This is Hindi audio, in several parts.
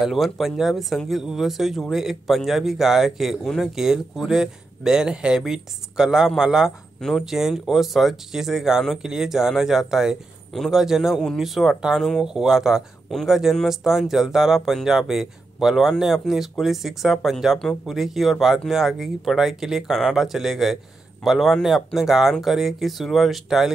अलवन पंजाबी संगीत उद्योग से जुड़े एक पंजाबी गायक हैं। उन्हें गेल कूरे बैड हैबिट्स कला माला नो चेंज और सर्च जैसे गानों के लिए जाना जाता है। उनका जन्म उन्नीस सौ अट्ठानबे में हुआ था। उनका जन्म स्थान जलदारा, पंजाब है। बलवान ने अपनी स्कूली शिक्षा पंजाब में पूरी की और बाद में आगे की पढ़ाई के लिए कनाडा चले गए। बलवान ने अपने गायन करियर की शुरुआत स्टाइल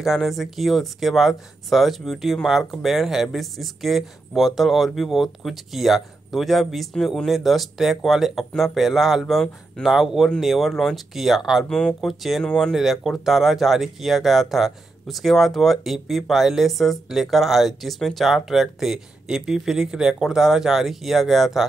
गाने से की और उसके बाद search beauty mark band habits इसके बोतल और भी बहुत कुछ किया। 2020 में उन्हें 10 ट्रैक वाले अपना पहला एल्बम नाव और नेवर लॉन्च किया। एल्बमों को चेन वन रिकॉर्ड द्वारा जारी किया गया था। उसके बाद वह ईपी पायलेस लेकर आए, जिसमें चार ट्रैक थे। ईपी फ्रिक रिकॉर्ड द्वारा जारी किया गया था।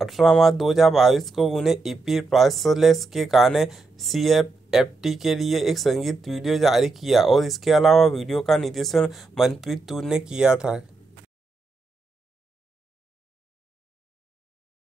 अठारह मार्च दो हज़ार बाईस को उन्हें ईपी प्राइसलेस के गाने सी एफ़ एफ़ टी के लिए एक संगीत वीडियो जारी किया और इसके अलावा वीडियो का निर्देशन मनप्रीत तूर ने किया था।